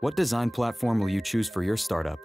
What design platform will you choose for your startup?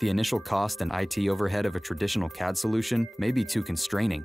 The initial cost and IT overhead of a traditional CAD solution may be too constraining.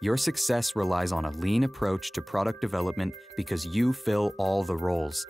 Your success relies on a lean approach to product development because you fill all the roles.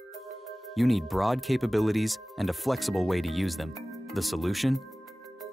You need broad capabilities and a flexible way to use them. The solution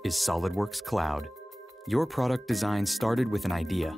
is SOLIDWORKS Cloud. Your product design started with an idea,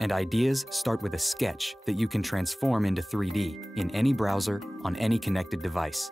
and ideas start with a sketch that you can transform into 3D in any browser on any connected device.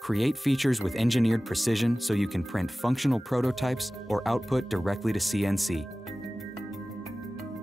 Create features with engineered precision so you can print functional prototypes or output directly to CNC.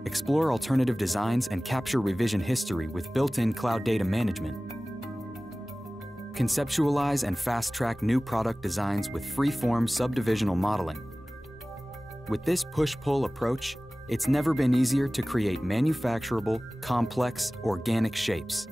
Explore alternative designs and capture revision history with built-in cloud data management. Conceptualize and fast-track new product designs with free-form subdivisional modeling. With this push-pull approach, it's never been easier to create manufacturable, complex, organic shapes.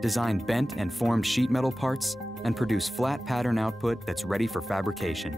Design bent and formed sheet metal parts and produce flat pattern output that's ready for fabrication.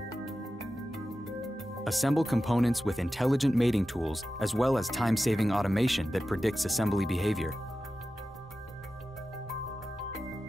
Assemble components with intelligent mating tools as well as time-saving automation that predicts assembly behavior.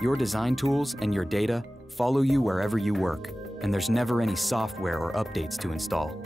Your design tools and your data follow you wherever you work, and there's never any software or updates to install.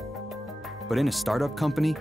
But in a startup company,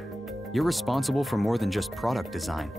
you're responsible for more than just product design.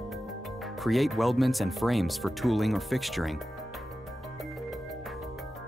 Create weldments and frames for tooling or fixturing.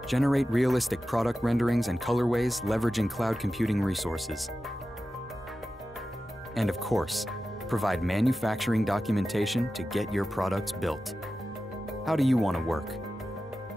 Generate realistic product renderings and colorways leveraging cloud computing resources. And of course, provide manufacturing documentation to get your products built. How do you want to work?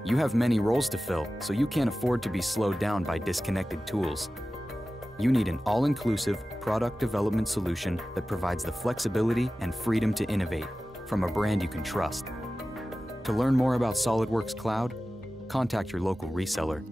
You have many roles to fill, so you can't afford to be slowed down by disconnected tools. You need an all-inclusive product development solution that provides the flexibility and freedom to innovate from a brand you can trust. To learn more about SOLIDWORKS Cloud, contact your local reseller